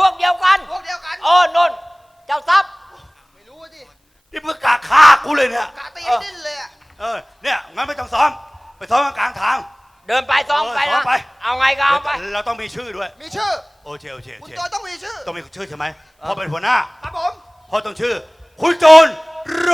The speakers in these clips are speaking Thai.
พวกเดียวกัน พวกเดียวกัน เออนนเจ้าทรัพย์ ไม่รู้อะดินี่มึงกะฆ่ากูเลยเนี่ย กาตีให้ดิ้นเลยอะเออ เนี่ยงั้นไม่ต้องซ้อม ไปซ้อมกลางทาง เดินไปซ้อมเออไปซ้อนะ มไป เอาไงก็เอาไป เราต้องมีชื่อด้วย มีชื่อ โอเคโอเคโอคุณเคโจรต้องมีชื่อ ต้องมีชื่อใช่ไหมพอเป็นหัวหน้าครับผม พอต้องชื่อ คุณโจรโร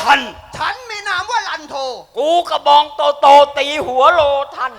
ทัน ฉันมีนามว่าลันโท กูกระบองโตโตๆตีหัวโลทัน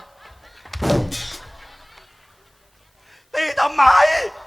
ตีทำไม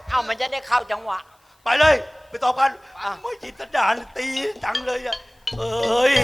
เอ้ามันจะได้เข้าจังหวะ ไปเลย ไปต่อกันอะ ไม่จิตสันดานตีจังเลยอะเอ้ย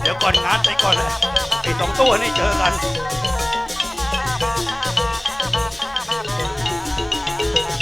เดี๋ยวก่อนงานไปก่อนเลยไอ้สองตัวนี่เจอกัน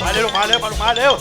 มาเร็วลูกมาเร็วมาลูกมาเร็ว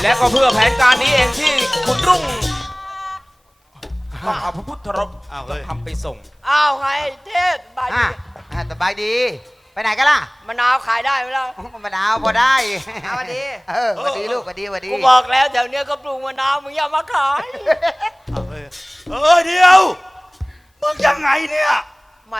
และก็เพื่อแผนการนี้เองที่คุณรุ่งต้องเอาพระพุทธรูปอ้าวเฮ้ย ทำไปส่ง อ้าวไงเทพบายดี อะอะสบายดี ไปไหนกันล่ะมะนาวขายได้ไหมล่ะ มะนาวพอได้เอามาดี เออสวัสดีลูกสวัสดีสวัสดีกูบอกแล้วแถวเนี้ยก็ปลูกมะนาวมึงอย่ามาขายอ้าวเฮ้ยเออเดียวมึงยังไงเนี่ยทำไม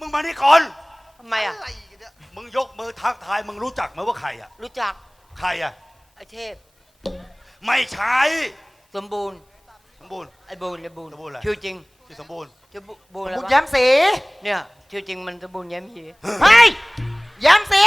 มึงมานี่ก่อนทำไมอะอะไรกันเนี่ยมึงยกมือทักทายมึงรู้จักไหมว่าใครอะรู้จักใครอะไอ้เทพ ไม่ใช่สมบูรณ์สมบูรณ์ไอ้บูรณ์ไอ้บูรณ์สมบูรณ์อะไรชื่อจริงที่สมบูรณ์ชื่อบูบูรณ์อะไรบุญวะย้ำสีเนี่ย ชื่อจริงมันสมบูรณ์แย้มหีเฮ้ยย้ำสี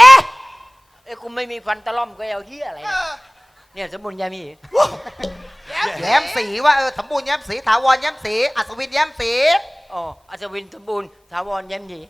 เอ้ยกูไม่มีฟันตะล่อมก็เอาเฮียอะไรเอเนี่ยอเนี่ยสมบูรณ์แย้มหีแย้มแย้มสีว่าเออสมบูรณ์ย้ำสีถาวรย้ำสีอัศวินย้ำสีอ๋ออัศวินสมบูรณ์ถาวรแย้มหี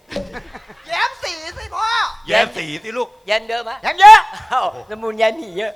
แย้มสีสิพ่อแย้มสีสิลูกแย้มเดิมไหมย้ำเยอะอ้าวสมบูรณ์แย้มหีเยอะ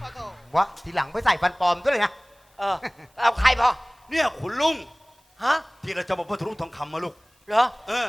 ขอโทษวะทีหลังไปใส่ฟันปลอมก็เลยนะเออเอาใครพอเนี่ยขุนลุงฮะที่เราจะมาพุทธรูปทองคำมาลูก เหรอเออ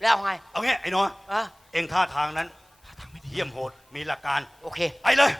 แล้วเอาไงเอางี้ไอ้น้อยอะเองท่าทางนั้นท่าทางไม่ดีเยี่ยมโหด มีหลักการ โอเค ไปเลย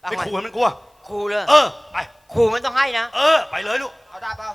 เอาไปไงขู่ให้มันกลัว ครูเลยเออ ไป ครูมันต้องให้นะ เออ ไปเลยลูก เอาดาบเอา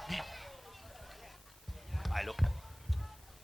ไปลูก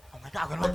เอาไงก็เอากันวะ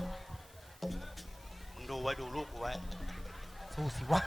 มึงดูไว้ดูลูกกูไว้ สู้สิวะ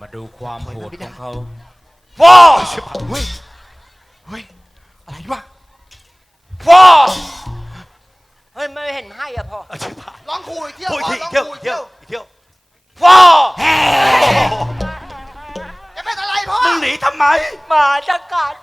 มาดูความโหดของเขาฟอเฮ้ย เฮ้ย อะไรวะ ฟอ เฮ้ยไม่เห็นให้อะพ่อเอาชิบหายลองขู่อีกเที่ยวโอ้ยพ่อที่ลองเที่ยวขู่อีกเที่เที่ยยววเที่ยวฟอจะเป็นอะไรพ่อ มึงหนีทำไม หมาจะกัด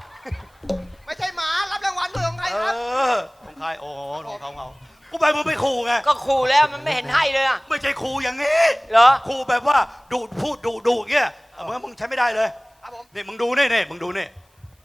ไม่ใช่หมา รับรางวัลด้วยของใครเอครับ อ ของใครโอ้โหของเขาเอากูไปมึงไปขู่ไง ก็ครูแล้วมันไม่เห็นให้เลยอะไม่ใช่ขู่อย่างนี้ เหรอขู่แบบว่าดูดพูดดูดูอย่างเงี้ยเอามึงมึงใช้ไม่ได้เลย ครับผมนี่มึงดูนี่นี่มึงดูนี่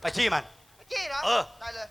ไปชี้มัน เมื่อกี้เหรอ เออ ได้เลย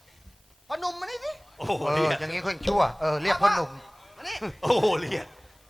พอหนุ่มมานี่สิโอ้โหเอเลีอยดอย่างงี้คนชั่วเออเรียกพ่อหนุ่ม มานี่โอ้โหเลียด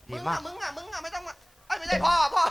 ดีมึงมาอะก มึงอะมึงอะไม่ต้องมาเอ้ยไม่ใช่พ่อพ่อ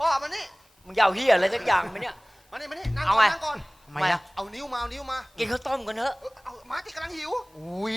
พ่อมานี่มึงจะเอาเฮียอะไรสักอย่างไหมเนี่ย มานี่มานี่นั่งเอาก่อนไงนั่งก่อนทำไมนะเอานิ้วมาเอานิ้วมากินข้าวต้มกันเถอะ เออเอามาที่กำลังหิวอุ้ย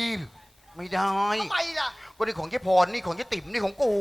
ไม่ได้ทำไมล่ะก็นี่ของเจ๊พรนี่ของเจ๊ติ๋มนี่ของกู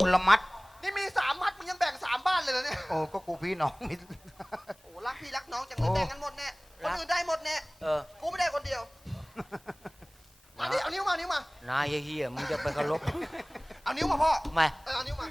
คนละมัดนี่มีสามมัดมึงยังแบ่งสามบ้านเลยเหรอเนี่ยโอ้ก็กูพี่น้องมิโอ้รักพี่รักน้องจังเลยโอ้ แบ่งกันหมดแน่คนอื่นได้หมดแน่เออกูไม่ได้คนเดียว มานี่เอานิ้วมาเอานิ้วมา นายเฮียมึงจะไปเคารพเอานิ้วมาพ่อ มาเออเอานิ้วมา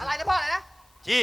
อะไรนะพ่ออะไรนะชี้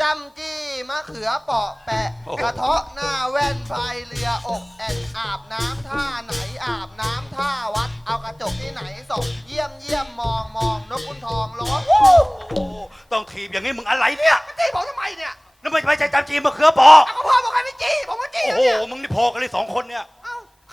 จำจี้มะเขือเปาะแปะโอ้โหกระเทาะหน้าแว่นพายเรืออกแอนอาบน้ำท่าไหนอาบน้ำท่าวัด เอากระจกที่ไหนส่องเยี่ยมเยี่ยมมองมองนกขุนทองร้องวู้โอ้โหต้องถีบอย่างนี้มึงอะไรเนี่ยมาจี้ผมทำไมเนี่ยนั่นไม่ใช่จำจีนมะเขือปอกเอาก็พ่อบอกให้ไม่จี้ผมก็จี้โอ้แล้วโห เนี่ยมึงนี่พอกันเลยสองคนเนี่ยเอ้าใ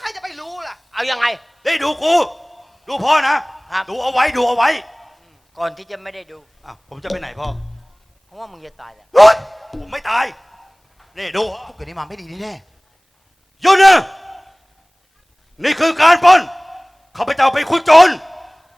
ครจะไปรู้ล่ะ เอายังไงได้ดูกู ดูพ่อนะ ครับ ดูเอาไว้ดูเอาไว้ก่อนที่จะไม่ได้ดู อะผมจะไปไหนพ่อเพราะว่ามึงจะตายแล้วหยุดผมไม่ตาย นี่ดูพวกเกิดนี้มาไม่ดีแน่หยุดนะนี่คือการปล้นข้าพเจ้าเป็นคุณโจร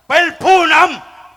เป็นผู้น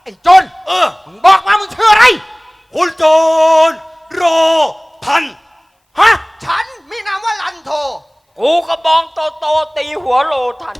ไอ้จนำเออ มึงบอกมามึงชื่ออะไร คุณโจรโรพัน ฮะ ฉันมีนามว่าลันโท กูกระบองโตโตๆตีหัวโลทัน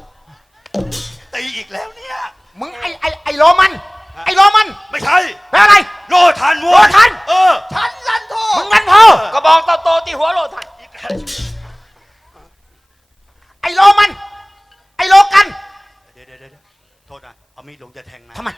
ตีอีกแล้วเนี่ย มึงไอ้ไอ้ไอ้โรมัน ไอ้โรมันไม่ใช่แปลอะไรโรทันโว้ยโรทัน เออ ฉันลันโทมึงรันโทกระบองโตโตๆตีหัวโลทันไอ้โรมัน ไอ้โลกันเดี๋ยวเดี๋ยวเดี๋ยวโทษนะเอามีดลงจะแทงนะทำไม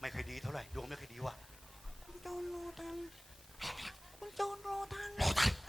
ไม่เคยดีเท่าไหร่ดวงไม่เคยดีว่ะฉันเนี่ยไม่น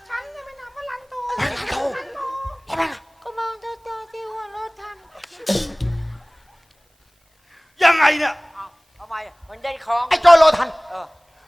ยังไงเนี่ย เอาทำไมมันได้คล้อง ไอ้โจโลทันเออ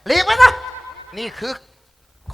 หลีกไปซะมนี่คือ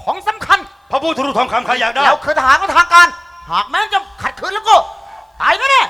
ของสำคัญ พระพุทธรูปทองคำใครอยากได้แล้วคือทหารของทางการ หากแม้จะขัดขืนแล้วก็ตายแน่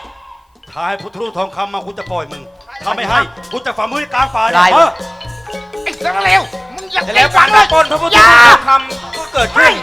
ถ้าให้พุทธรูปทองคำมากูจะปล่อยมึงถ้าไม่ให้กูจะฝ่ามือกลางป่าเนี่ยได้เออๆไอ้สารเลวมึงอย่าแต่แล้วการปล้นพระพุทธรูปทองคำก็เกิดขึ้น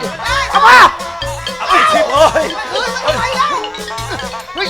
เอามาเอาไอ้ชิบเอ้ยเฮ้ย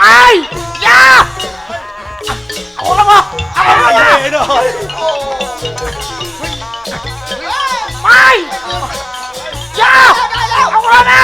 ไอ้อย่าเอาละ เอาละมาไอ้เอ๋หน่อยไม่ยาเอาละนะ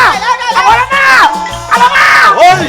เอาละนะเอามา เฮ้ย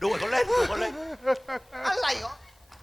ดูคนเล่นดูคนเล่นอะไรเหรอ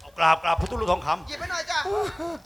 เอากราบกราบพุทธรูปทองคหยิบไปหน่อยจ้ะ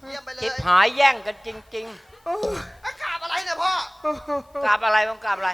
เยี่ยมไปเลยจิบหายแย่งกันจริงอากาศอะไรเนี่ยพ่อๆกราบอะไรบ้างกราบอะไร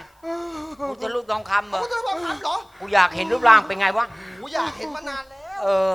พุทธรูปทองคำเหรอพุทธรูปทองคำเหรอ กูอยากเห็นรูปร่างเป็นไงวะหูอยากเห็นมานานแล้ว เออ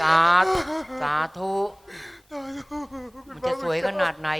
สาธุสาธุมันจะสวยขนาดไหน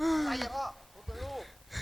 อะไรอะพ่อพุทธรูปำ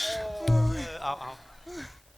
เออเอาเอา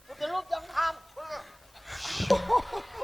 พุทธรูปทองค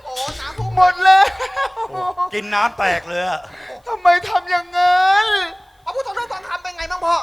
โอ้น้ำพุ่งหมดแล้วโอ้กินน้ำแตกเลยอะทำไมทำอย่างนั้นพระพุทธรูปทองคำเป็นไงบ้างพ่อ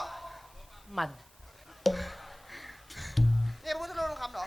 ำมันนี่พระพุทธรูปทองคำเหรอ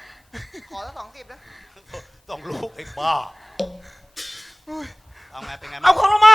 ขอสักสองสิบนะต้องลูกไอ้บ้าเอาไงเป็นไงเอาของลงมา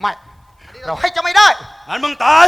ไม่ เราให้จะไม่ได้ งั้นมึงตาย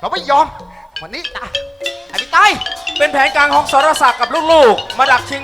เราไม่ยอม วันนี้ตายไอ้พี่ตาย เป็นแผนการของสรศักดิ์กับลูกๆ มาดักชิง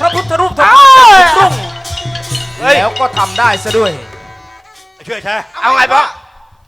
พระพุทธรูปทองเอ้ยคำจากขุนรุ่งแล้วก็ทำได้ซะด้วย ไอ้เชื่อแช่เอาไงพ่อ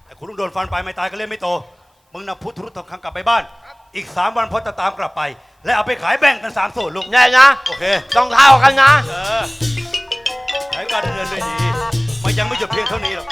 ไอ้คุณลุงโดนฟันไปไม่ตายก็เล่นไม่โต มึงนำพุทธรูปทองคำกลับไปบ้าน อีกสามวันพ่อจะตามกลับไป และเอาไปขายแบ่งกันสามส่วนลูก เนี่ยนะ โอเค ต้องเท่ากันนะ เออใช้การดำเนินด้วยดี มันยังไม่หยุดเพียงเท่านี้หรอก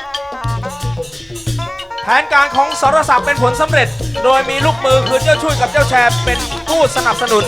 แผนการของสรศักดิ์เป็นผลสำเร็จ โดยมีลูกมือคือเจ้าช่วยกับเจ้าแชร์เป็นผู้สนับสนุน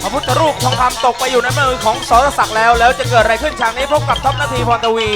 พระพุทธรูปทองคำตกไปอยู่ในมือของสรศักดิ์แล้ว แล้วจะเกิดอะไรขึ้นฉากนี้พบกับท็อปนาทีพรทวี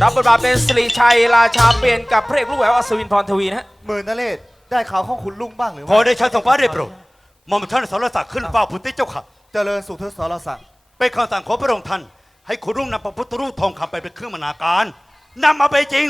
รับบทบาทเป็นสิริชัยราชาเปลี่ยนกับพระเอกลูกแหววอัศวินพรทวีนะฮะหมื่นนเรศได้ข่าวของคุณลุงบ้างหรือพอไม่ได้ชั้นทรงฟ้าได้โปรดหมอมท่านสรศักดิ์ขึ้นเฝ้าพุทธเจ้าค่ะเจริญสุขเทศสรศักดิ์เป็นคำสั่งของพระองค์ท่านให้คุณรุ่งนำพระพุทธรูปทองคำไปเป็นเครื่องมนาการนำเอาไปจริง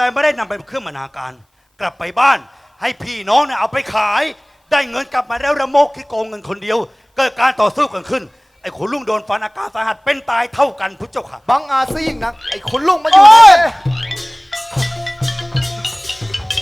แต่ไม่ได้นำไปเป็นเครื่องมนาการ กลับไปบ้าน ให้พี่น้องเนี่ยเอาไปขาย ได้เงินกลับมาแล้วระโมกที่โกงเงินคนเดียว เกิดการต่อสู้กันขึ้นไอ้ขุนลุงโดนฟันอาการสาหัสเป็นตายเท่ากันพุทธเจ้าค่ะบังอาจซะยิ่งนักไอ้คุณลุงมาอยู่โอ้นี่ย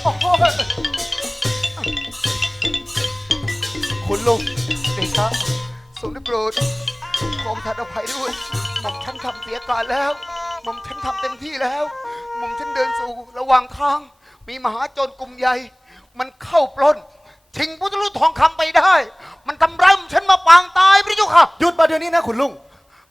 โอ้โหคุณลุงเด็กครับสมได้โปรดหม่อมฉันอภัยด้วยหม่อมฉันทำเสียการแล้วหม่อมฉันทำเต็มที่แล้ว หม่อมฉันเดินสู่ระหว่างทาง มีมหาโจรกลุ่มใหญ่ มันเข้าปล้นชิงพุทธรูปทองคำไปได้ มันทำร้ายฉันมาปางตายพระเจ้าค่ะหยุดมาเดี๋ยวนี้นะคุณลุง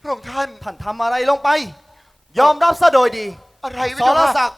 พระองค์ท่านท่านทำอะไรลงไป ยอมรับซะโดยดีอะไรพระสเจ้ารค่ะศักดิ์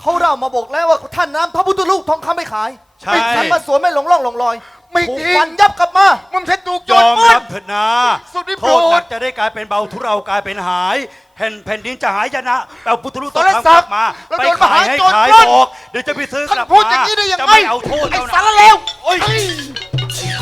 เขาเล่ามาบอกแล้วว่าท่านนำพระพุทธรูปทองคำไปขายใช่ ไม่ฉันมาสวนไม่หลงร่องหลงรอยไม่ถูกจริงฟันยับกลับมามันฉันถูกโจยรอมปล้น รับเถิดนะสุดที่โทโปรษหนัดกจะได้กลายเป็นเบาทุเรากลายเป็นหาย แผ่นแผ่นดินจะหายนะเอาพุทธรูปทองสรคำศักกลัดิ์บมาเราไปโดนขายให้มหาโจรขายปล้นออกเดี๋ยวจะไปซื้อกท่านลับพูดมาอย่างนี้ได้ยังจะไงไม่เอาโทษไอ้แล้วสารนะเลวโอ้ย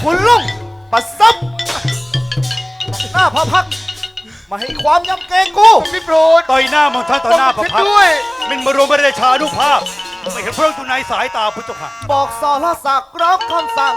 คุณลุงปัสซับหน้าพระพักตร์มาให้ความยำเกรงกูพี่โปรดต่อยหน้ามึงท่านต่อหน้าพระฉันพักตร์ด้วยมินมารวมไม่ได้ชานุภาพไม่เห็นพระองค์อยู่ในสายตาพุทธเจ้าค่ะบอกสรศักดิ์รับคำสั่ง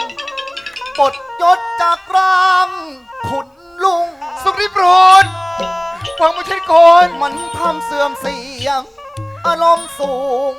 ปลดยศจากร่างขุนลุงสุริโปรด ฟังมาฉันก่อนมันทำเสื่อมเสียงอารมณ์สูง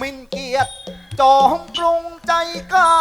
มินเกียรติจอมกรุงใจกล้า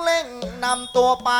เล่งนำตัวไป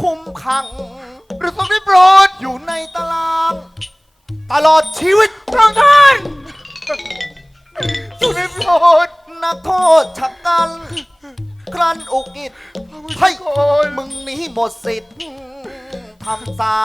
คุมขัง หรือสุริโปรดอยู่ในตาราง ตลอดชีวิตพระองค์ท่านสุริโปรดนักโทษชักกัน ครันอุกิจให้เฮ้ยมึงหนี้หมดสิทธิ์ทำซา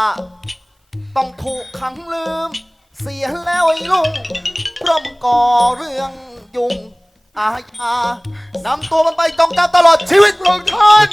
ต้องถูกขังลืม เสียแล้วไอ้ลุงเพราะมันก่อเรื่องยุ่งอาญานำตัวมันไปจองจำตลอดชีวิตของท่าน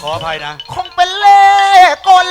ขออภัยนะ คงเป็นเล่ห์กล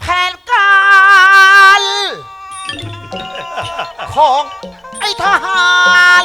แผนการของไอ้ทหาร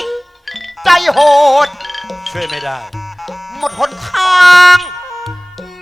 ใจโหด ช่วยไม่ได้ หมดหนทาง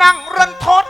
นั่งรันทด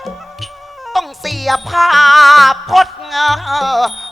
ต้องเสียผ้าพดงา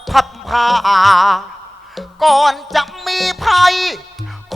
พับผ้า ก่อนจะมีภัย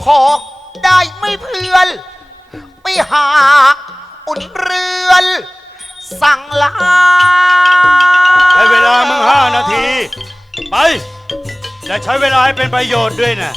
ขอกได้ไม่เพื่อน ไปหาอุ่นเรือน สั่งลาให้เวลามึงห้านาที ไปและใช้เวลาให้เป็นประโยชน์ด้วยนะ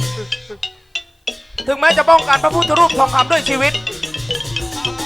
ถึงแม้จะป้องกันพระพุทธรูปทองคำด้วยชีวิต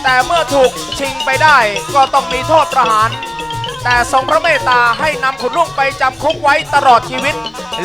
แต่เมื่อถูกชิงไปได้ก็ต้องมีโทษประหาร แต่ทรงพระเมตตาให้นำขุนลุงไปจำคุกไว้ตลอดชีวิต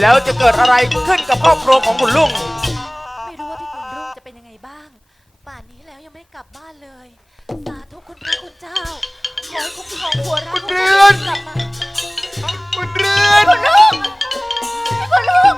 แล้วจะเกิดอะไรขึ้นกับครอบครัวของขุนลุง ไม่รู้ว่าพี่ขุนรุ่งจะเป็นยังไงบ้าง ป่านนี้แล้วยังไม่กลับบ้านเลย สาธุคุณพระคุณเจ้า ขอให้คุ้มครองหัวเราคุณเรือน กลับมา บุญเรือนคุณลุงพี่คุณลุง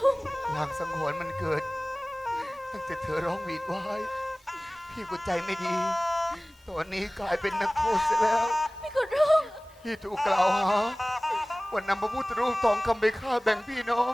ลุงลางสังหรณ์มันเกิด ตั้งแต่เธอร้องหวีดไว้พี่ก็ใจไม่ดี ตอนนี้กลายเป็นนักโทษเสียแล้ว พี่คุณลุงพี่ถูกกล่าวหาว่านำพระพุทธรูปทองคำไปฆ่าแบ่งพี่น้อง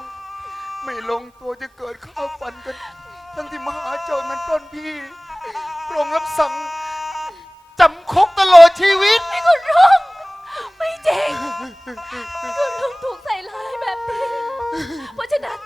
ไม่ลงตัวจะเกิดข้าวฟันกัน ทั้งที่มหาโจรมันปล้นพี่พระองค์รับสั่งจำคุกตลอดชีวิต พี่คุณลุง ไม่จริง พี่คุณลุงถูกใส่ร้ายแบบนี้ เพราะฉะนั้น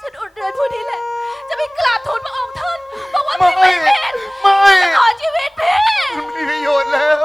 ฉันอุดเรือนผู้นี้แหละ จะไปกราบทูลพระองค์ท่านบอกว่าพี่ไม่ไม่เป็นไม่ตลอดชีวิตพี่มันไม่มีประโยชน์แล้ว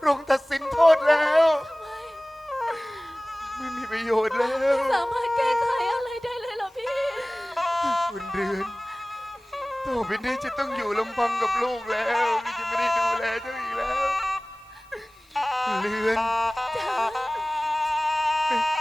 พระองค์ตัดสินโทษแล้ว ไม่มีประโยชน์แล้ว สามารถแก้ไขอะไรได้เลยเหรอพี่ คุณเรือนต่อไปนี้จะต้องอยู่ลำพังกับลูกแล้วพี่จะไม่ได้ดูแลเจ้าอีกแล้ว เรือน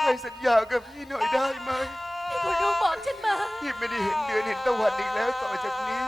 ให้สัญญากับพี่หน่อยได้ไหมพี่ คุณลุงบอกฉันมา พี่ไม่ได้เห็นเดือนเห็นตะวันอีกแล้วต่อจากนี้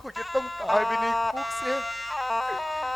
คงจะต้องตายไปในคุกเสีย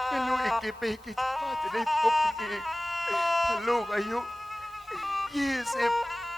ไม่รู้อีกกี่ปีกี่ชาติจะได้พบกันอีกถ้าลูกอายุยี่สิบ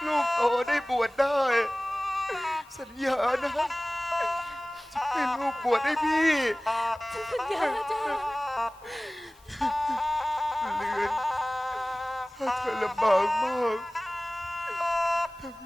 ลูกโตได้บวชได้ สัญญานะจะให้ลูกบวชให้พี่ฉันสัญญาจ้าเรือนถ้าเธอลำบากมากต้อง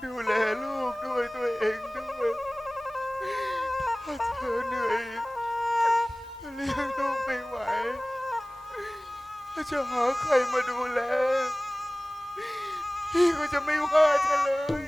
ดูแลลูกด้วยตัวเองด้วยถ้าเธอเหนื่อยเลี้ยงลูกไม่ไหวถ้าจะหาใครมาดูแล พี่ก็จะไม่ว่าเธอเลย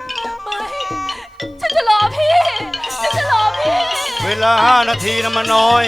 ไม่ ฉันจะรอพี่ ฉันจะรอพี่ เวลาห้านาทีนะมันน้อย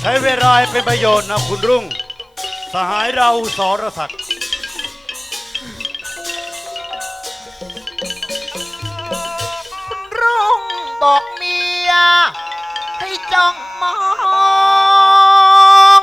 ใช้เวลาให้เป็นประโยชน์นะคุณรุ่ง สหายเราสรศักดิ์ จ้องมอง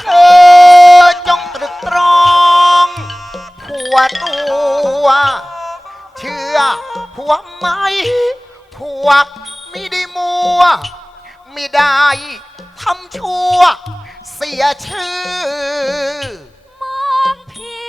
เธอจงตรึกตรองผัวตัวเชื่อผัวไหมผัวไม่ได้มัวไม่ได้ทำชั่ว เสียชื่อ มองพี่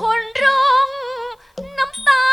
คนรุงน้ำตา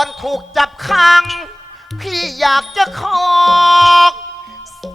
อนถูกจับขัง พี่อยากจะขอ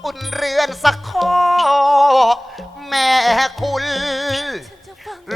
อุ่นเรือนสักข้อ แม่คุณ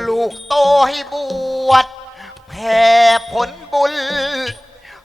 ลูกโตให้บวชแผ่ผลบุญ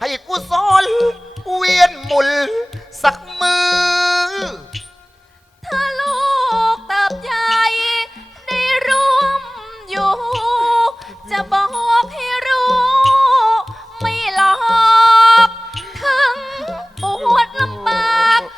ให้กุศลเวียนหมุนสักมือ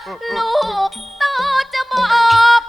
ลูกโตจะบอก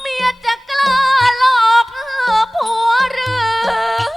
เมียจะกล้าหลอกผัวหรือ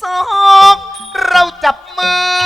สองเราจับมือ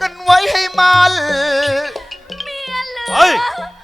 กันไว้ให้มัน เมียเหลืเฮ้ยอ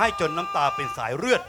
ให้จนน้ำตาเป็นสายเลือด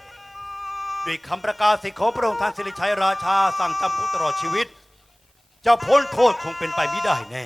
ด้วยคำประกาศสิทธิของพระองค์ท่านสิริชัยราชาสั่งจำคุกตลอดชีวิตเจ้าพ้นโทษคงเป็นไปไม่ได้แน่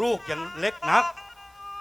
ลูกยังเล็กนัก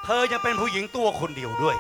เธอยังเป็นผู้หญิงตัวคนเดียวด้วย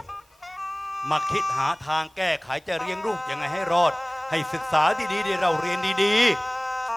มาคิดหาทางแก้ไขจะเลี้ยงลูกยังไงให้รอด ให้ศึกษาดีๆด้เราเรียนดี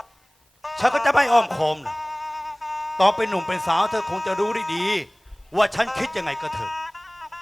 ๆ ฉันก็จะไม่อ้อมคอมนะตอนเป็นหนุ่มเป็นสาวเธอคงจะรู้ได้ดี ว่าฉันคิดยังไงก็เถอะ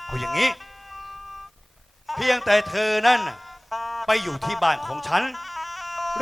เอาอย่างนี้ เพียงแต่เธอนั่นน่ะไปอยู่ที่บ้านของฉัน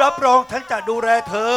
รับรองฉันจะดูแลเธอ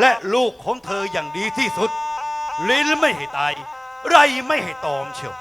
และลูกของเธออย่างดีที่สุด ลิ้นไม่ให้ตาย ไรไม่ให้ตอมเชียว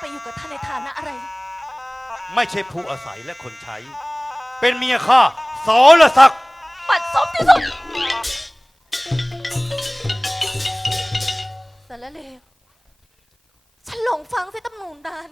ไปอยู่กับท่านในฐานะอะไร ไม่ใช่ผู้อาศัยและคนใช้ เป็นเมียข้าสอรศักดิ์ปัดซบที่สุดสารเลวฉันหลงฟังเส้ตำหนูนาน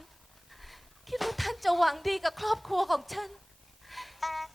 คิดว่าท่านจะหวังดีกับครอบครัวของฉัน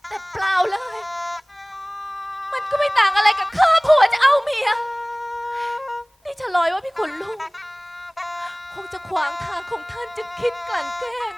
แต่เปล่าเลย มันก็ไม่ต่างอะไรกับข้าผัวจะเอาเมีย นี่ฉลอยว่าพี่ขุนลุงคงจะขวางทางของท่านจึงคิดกลั่นแกล้ง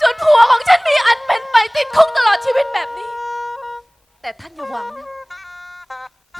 จนผัวของฉันมีอันเป็นไปติดคุกตลอดชีวิตแบบนี้ แต่ท่านอย่าหวังนะ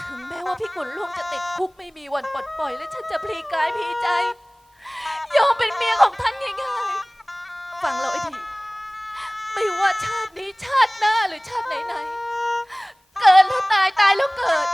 ถึงแม้ว่าพี่ขุนลุงจะติดคุกไม่มีวันปลดปล่อย และฉันจะพลีกายพลีใจ ยอมเป็นเมียของท่านง่ายๆ ฟังเราไอ้ดีไม่ว่าชาตินี้ชาติหน้าหรือชาติไหนๆ เกิดแล้วตายตายแล้วเกิด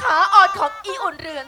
ขาอ่อนของอีอุ่นเรือน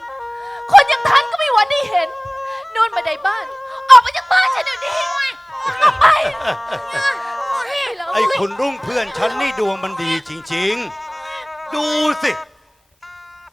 คนอย่างท่านก็ไม่หวันได้เห็นนู่นมาได้บ้าน ออกไปจากบ้านฉันเดี๋ยวนี้ออกไปไอ้คุณรุ่งเพื่อนฉันนี่ดวงมันดีจริง ๆ ดูสิ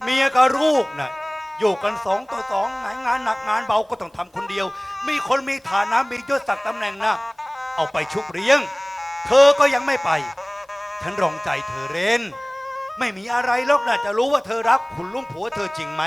เมียกับลูกน่ะอยู่กันสองต่อสองงานงานหนักงานเบาก็ต้องทำคนเดียว มีคนมีฐานะมียศศักดิ์ตำแหน่งนะ เอาไปชุบเลี้ยง เธอก็ยังไม่ไป ฉันรองใจเธอเรน ไม่มีอะไรหรอกนะจะรู้ว่าเธอรักคุณลุงผัวเธอจริงไหม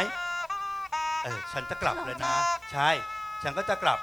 เออ ฉันจะกลับแล้วนะ ใช่ ฉันก็จะกลับ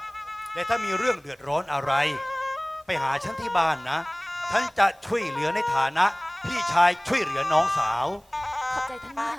และถ้ามีเรื่องเดือดร้อนอะไร ไปหาฉันที่บ้านนะ ฉันจะช่วยเหลือในฐานะ พี่ชายช่วยเหลือน้องสาว ขอบใจท่านมาก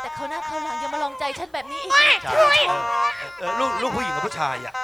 แต่เขาวหน้าเขาวหลังอย่ามาลองใจฉันแบบนี้อีกจ้าเออเออลูกลูกผู้หญิงกับผู้ชายอะ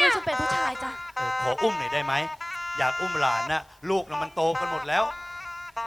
ลูกฉันเป็นผู้ชายจ้ะเออขออุ้มหน่อยได้ไหม อยากอุ้มหลานนะลูกนะมันโตกันหมดแล้ว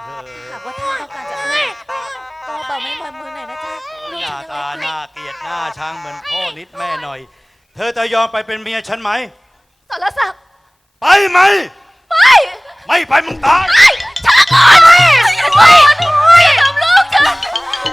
เออหากว่าท่านต้องการจะอุ้มก็เบาไม่มอยมือหน่อยนะจ๊ะลูกหน้าฉันยังตาหเล็กน้าเกลียดหน้าช้างเหมือนพ่อนิดแม่หน่อย เธอจะยอมไปเป็นเมียฉันไหม สรศักดิ์ไปไหม ไปไม่ไปมึงตายช้าก่อนอย่าไปอย่าทำลูกฉัน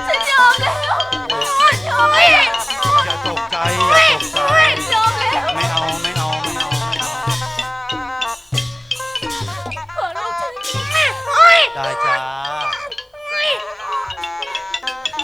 ฉันยอมแล้วยอม อย่าตกใจอย่าตกใจ ได้จ้า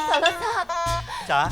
สรศักดิ์จ้า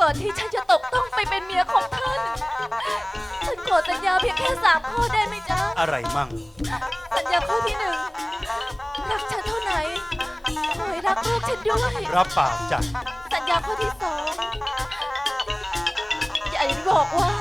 ก่อนที่ฉันจะตกต้องไปเป็นเมียของท่าน ฉันขอสัญญาเพียงแค่สามข้อได้ไหมจ๊ะ อะไรมั่ง สัญญาข้อที่หนึ่งรักฉันเท่าไหร่ขอให้รักลูกฉันด้วย รับปากจ้ะ สัญญาข้อที่สองอย่าบอกว่า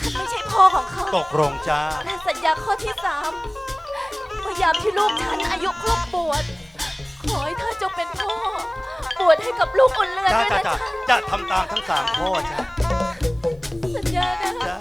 ท่านไม่ใช่พ่อของเขา ตกลงจ้าและสัญญาข้อที่สามเมื่อ ยามที่ลูกฉันอายุครบบวชขอให้ท่านจงเป็นพ่อบวชให้กับลูกอุ่นเรือนจ้าด้วยจ้านะจ้าจ๊ะจะทำตามทั้งสามข้อจ้าสัญญานะจ้า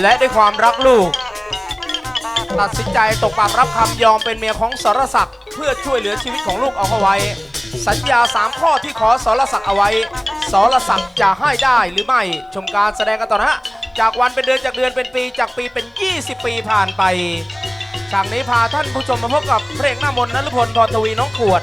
และด้วยความรักลูก ตัดสินใจตกปากรับคำยอมเป็นเมียของสรศักดิ์เพื่อช่วยเหลือชีวิตของลูกเอาไว้ สัญญาสามข้อที่ขอสรศักดิ์เอาไว้สรศักดิ์จะให้ได้หรือไม่ชมการแสดงกันต่อนะฮะ จากวันเป็นเดือนจากเดือนเป็นปีจากปีเป็น 20 ปีผ่านไปฉากนี้พาท่านผู้ชมมาพบกับเพลงหน้ามนนฤพลพรทวีน้องขวด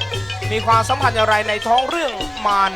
มีความสัมพันธ์อย่างไรในท้องเรื่องมาร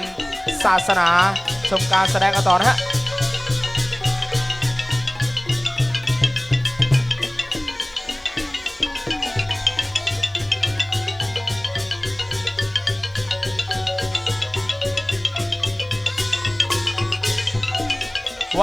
ศาสนา ชมการแสดงกันต่อนะฮะ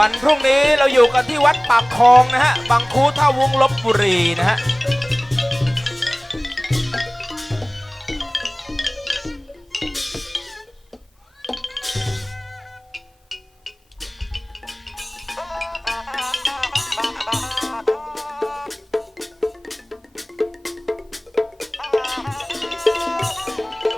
วันพรุ่งนี้เราอยู่กันที่วัดปากคลองนะฮะบางคูท่าวุ้งลบบุรีนะฮะ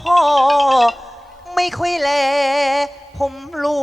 พ่อ ไม่ค่อยแล ผมลู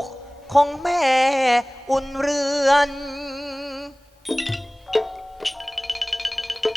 ก ของแม่อุ่นเรือน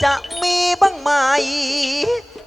จะมีบ้างไหม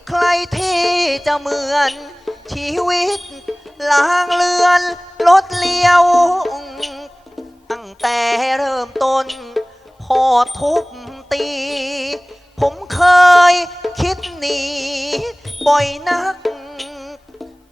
ใครที่จะเหมือน ชีวิตลางเลือนลดเลี้ยว ตั้งแต่เริ่มต้นพ่อทุบตี ผมเคยคิดหนี บ่อยนัก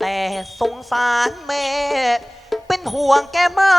แต่สงสารแม่ เป็นห่วงแกมา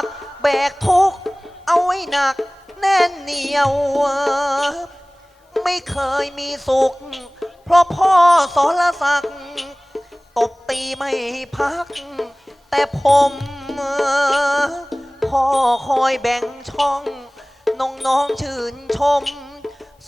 ก แบกทุกข์เอาไว้หนัก แน่นเหนียว ไม่เคยมีสุข เพราะพ่อสรศักดิ์ตบตีไม่พัก แต่ผมพ่อคอยแบ่งช่อง น้องๆชื่นชม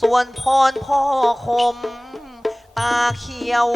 ส่วนพรพ่อคมาเขียว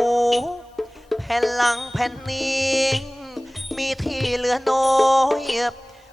แผ่นหลังแผ่นนี้ มีที่เหลือน้อย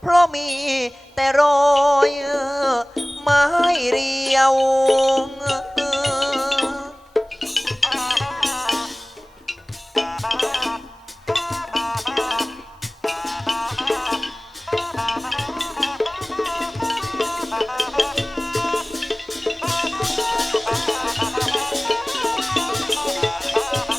เพราะมีแต่รอยไม้เรียว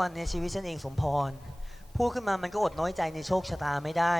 วันเนี่ยชีวิตฉันเองสมพร พูดขึ้นมามันก็อดน้อยใจในโชคชะตาไม่ได้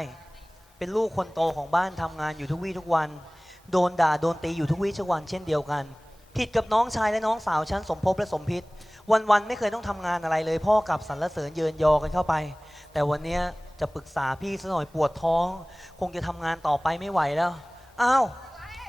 เป็นลูกคนโตของบ้านทำงานอยู่ทุกวี่ทุกวัน โดนด่าโดนตีอยู่ทุกวี่ทุกวันเช่นเดียวกัน ผิดกับน้องชายและน้องสาวฉันสมภพและสมพิษวันๆไม่เคยต้องทำงานอะไรเลย พ่อกลับสรรเสริญเยินยอกันเข้าไป แต่วันเนี้ยจะปรึกษาพี่ซะหน่อยปวดท้อง คงจะทำงานต่อไปไม่ไหวแล้วอ้าว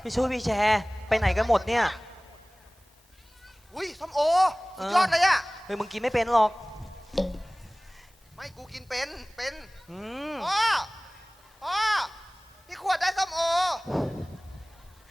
พี่ช่วยพี่แชร์ไปไหนกันหมดเนี่ย อุ้ยส้มโอสุดยอดเลยอะเฮ้ยมึงกินไม่เป็นหรอก ไม่กูกินเป็น เป็นอืมพ่อพ่อพี่ขวดได้ส้มโอ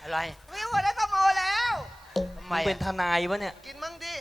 อะไรพี่ขวดได้ส้มโอแล้ว ทำไมมึงเป็นอะทนายวะเนี่ยกินมั่งดิ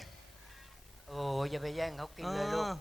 โอ้ยอย่าไปแย่งเขากินเลยลูกเออ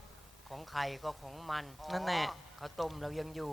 ของใครก็ของมันนั่นแน่ข้าวต้มเรายังอยู่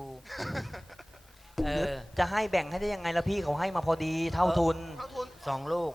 เออ จะให้แบ่งให้ได้ยังไงล่ะพี่เขาให้มาพอดีเท่าทุนเท่าทุนสองลูก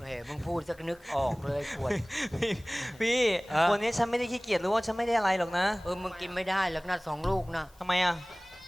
แหมมึงพูดสักนึกออกเลยขวด พี่พี่เออ วันนี้ฉันไม่ได้ขี้เกียจหรือว่าฉันไม่ได้อะไรหรอกนะเออมึงกินไม่ได้หรอกนะสองลูกนะทำไมอะ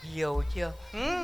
เหี่ยวเชียวอืม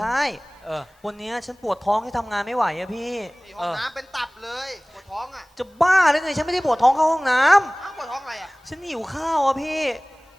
ได้เออ วันนี้ฉันปวดท้องที่ทำงานไม่ไหวอะพี่ นี่ห้องน้ำเป็นตับเลยปวดท้องอะจะบ้าหรือไงฉันไม่ได้ปวดท้องเข้าห้องน้ำอ้าวปวดท้องอะไรอะฉันหิวข้าวอะพี่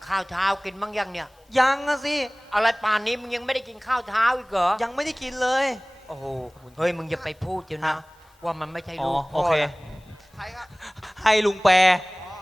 ข้าวเช้ากินบ้างยังเนี่ย ยังอะสิอะไรป่านนี้มึงยังไม่ได้กินข้าวเช้าอีกเหรอยังไม่ได้กินเลย โอ้โหเฮ้ยมึงอย่าไปพูดเจ้านะฮะ ว่ามันไม่ใช่อ๋อลูกโอเคพ่นะใครครับให้ลุงแปรอ๋อ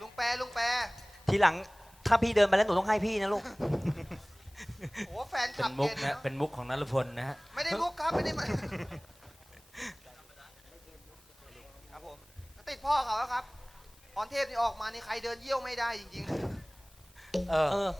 ลุงแปรลุงแปรทีหลังถ้าพี่เดินไปแล้วหนูต้องให้พี่นะลูก โอ้แฟนคเป็ลับนมุกเยนะเป็นมุกของนรพลนะฮะไม่ได้มุกครับไม่ได้มาครับผมติดพ่อเขาแล้วครับพรเทพนี่ออกมานี่ใครเดินเยี่ยวไม่ได้จริงเออเออ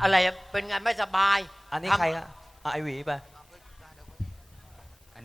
อะไรอะเป็นไงไม่สบายอันนี้ทำใครอะอะไอหวีไปอั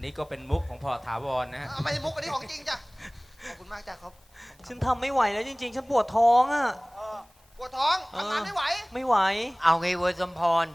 นนี้ก็เป็นมุกของพ่อถาวรนะฮะๆอะไม่ได้มุกอันนี้ของจริงจ้ะ ขอบคุณมากจ้ะครับฉันทำไม่ไหวแล้วจริง ๆ ฉันปวดท้องอะเออปวดท้องเออทำงานไม่ไหว ไม่ไหว เอาไงเวอร์สมพร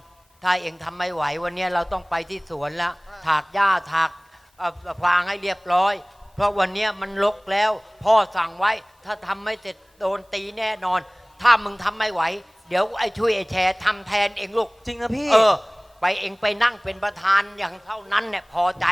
ถ้าเองทำไม่ไหววันเนี้ยเราต้องไปที่สวนแล้วอ่า ถากหญ้าถากเอ่อฟางให้เรียบร้อย เพราะวันเนี้ยมันลกแล้ว พ่อสั่งไว้ ถ้าทำไม่เสร็จโดนตีแน่นอน ถ้ามึงทำไม่ไหว เดี๋ยวไอ้ช่วยไอ้แชร์ทำแทนเองลูก จริงนะพี่ เออ ไปเองไปนั่งเป็นประธานอย่างเท่านั้นเนี่ยพอใจ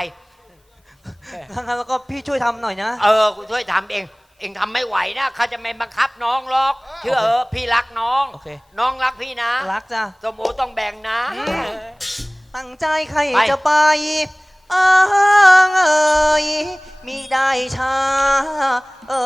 ถ้างั้นแล้วก็พี่ช่วยทำหน่อยนะ เออกูช่วยทำเอง เองทำไม่ไหวนะเขาจะไม่บังคับน้องหรอกเออเชื่อเออพี่รักน้อง โอเค น้องรักพี่นะ รักจ้ะ สมโอต้องแบ่งนะ อืม ตั้งใจใครไป จะไปอ้างเอ่ยมีได้ช้าเอ่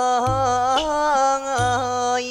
ย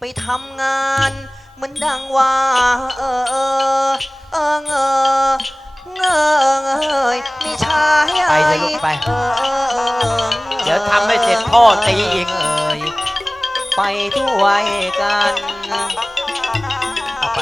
ไปทำงานเหมือนดังว่า เออเออเออเออ เอยมีชายไปเถอะลูกไปเออเออเออเดี๋ยวทำไม่เสร็จพ่อตีอีกเยไปด้วยกันเอาไป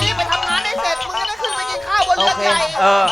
รีบไปทำงานให้เสร็จมึงจะได้ขึ้นไปกินข้าวบนเรือนโอเคใหญ่เออ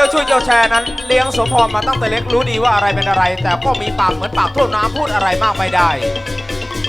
จ้าช่วยเจ้าแชร์นั้นเลี้ยงสมพรมาตั้งแต่เล็กรู้ดีว่าอะไรเป็นอะไร แต่ก็มีปากเหมือนปากท่วมน้ำพูดอะไรมากไม่ได้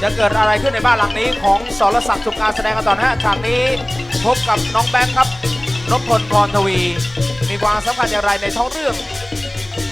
จะเกิดอะไรขึ้นในบ้านหลังนี้ของสรศักดิ์สุการแสดงกันต่อนะฮะฉากนี้พบกับน้องแบงค์ครับนพพลพรทวี มีความสำคัญอย่างไรในท้องเรื่อง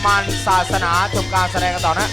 มันศาสนาชมการแสดงกันต่อนะ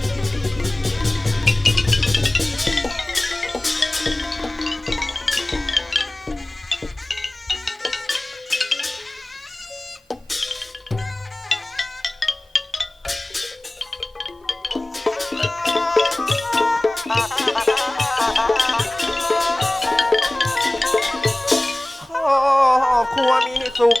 สุข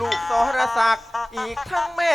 ลูกสรศักดิ์อีกทั้งแม่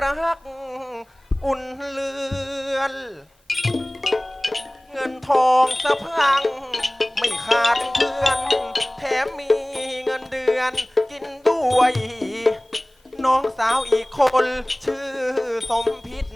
รัก อุ่นเลือน เงินทองสะพรัง ไม่ขาดเพื่อน แถมมีเงินเดือนกินด้วย น้องสาวอีกคน ชื่อสมพิษ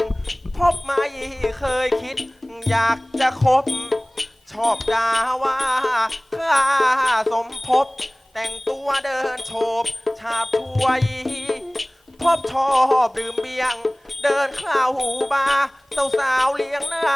พบไม่เคยคิด อยากจะคบ ชอบด่าว่าข้าสมภพ แต่งตัวเดินโฉบชาบช่วยพบชอบดื่มเบียง เดินเข้าหูบาร์สาวเลี้ยงหน้า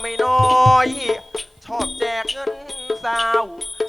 ไม่น้อย ชอบแจกเงินสาว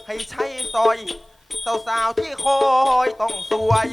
ให้ใช้ซอย สาวๆที่คอยต้องสวย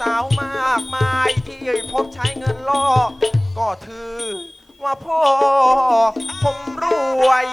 สาวๆมากมายที่พบใช้เงินล่อ ก็ถือว่าพ่อผมรวย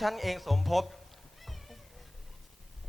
ฉันเองสมภพ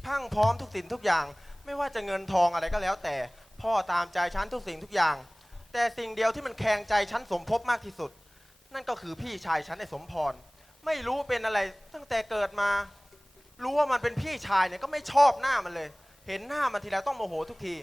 พังพร้อมทุกสิ่งทุกอย่าง ไม่ว่าจะเงินทองอะไรก็แล้วแต่ พ่อตามใจฉันทุกสิ่งทุกอย่าง แต่สิ่งเดียวที่มันแคลงใจฉันสมภพมากที่สุด นั่นก็คือพี่ชายฉันไอ้สมพร ไม่รู้เป็นอะไรตั้งแต่เกิดมา รู้ว่ามันเป็นพี่ชายเนี่ยก็ไม่ชอบหน้ามันเลย เห็นหน้ามันทีไรต้องโมโหทุกที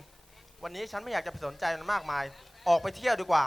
วันนี้ฉันไม่อยากจะไปสนใจมันมากมาย ออกไปเที่ยวดีกว่า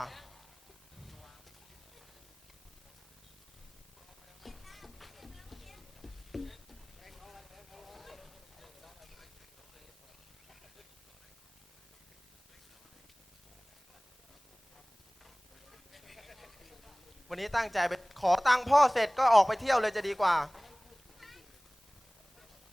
วันนี้ตั้งใจไปขอตังค์พ่อเสร็จก็ออกไปเที่ยวเลยจะดีกว่า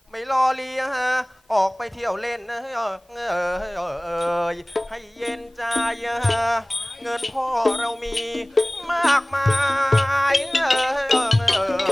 ไม่รอเลีฮะ ออกไปเที่ยวเล่นนะเออเออเออเออเออให้เย็นใจฮะเงินพ่อเรามีมากมายเออเออเออ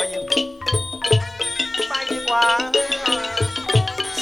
ไปดีกว่า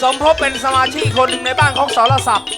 สมภพเป็นสมาชิกคนหนึ่งในบ้านของสรศักดิ์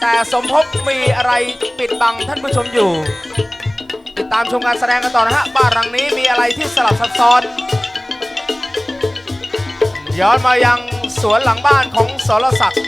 แต่สมภพมีอะไรปิดบังท่านผู้ชมอยู่ ตามชมการแสดงกันต่อนะฮะบ้านหลังนี้มีอะไรที่สลับซับซ้อน ย้อนมายังสวนหลังบ้านของสรศักดิ์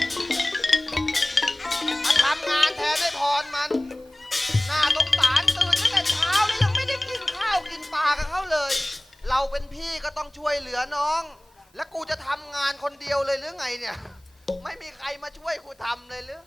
มาทำงานแทนให้พรมันน่าสงสารตื่นตั้งแต่เช้าแล้วยังไม่ได้กินข้าวกินปลากับเขาเลย เราเป็นพี่ก็ต้องช่วยเหลือน้อง แล้วกูจะทำงานคนเดียวเลยหรือไงเนี่ย ไม่มีใครมาช่วยกูทำเลยหรือ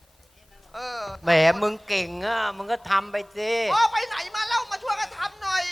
เออแหมมึงเก่งอะมึงก็ทำไปสิพ่อไปไหนมาเล่ามาช่วยกันทำหน่อย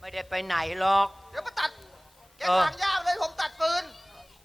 ไม่ได้ไปไหนหรอก เดี๋ยวมาตัด แกเออ ถางหญ้าเลยผมตัดฟืน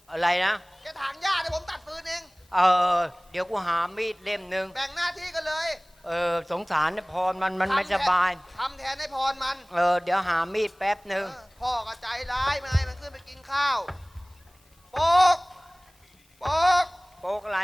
อะไรนะแกถางหญ้าเดี๋ยวผมตัดฟืนเอง เออเดี๋ยวกูหามีดเล่มหนึ่งแบ่งหน้าที่กันเลยเออสงสารนะพรมันมันไม่สบายทำแทนให้พรมันเออเดี๋ยวหามีดแป๊บหนึ่งเออพ่อก็ใจร้ายไม่ให้มันขึ้นไปกินข้าวโป๊กโป๊กโป๊กอะไร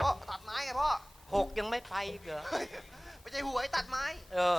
พ่อตัดไม้ไงพ่อ หกยังไม่ไปอีกเหรอ ไม่ใช่หวยตัดไม้ เออ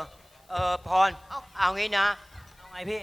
เออพร เอ้า เอางี้นะ เอาไงพี่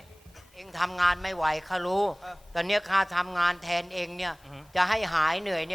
เองทำงานไม่ไหวข้ารู้ เออตอนเนี้ยข้าทำงานแทนเองเนี่ยจะให้หายเหนื่อยเนี่ย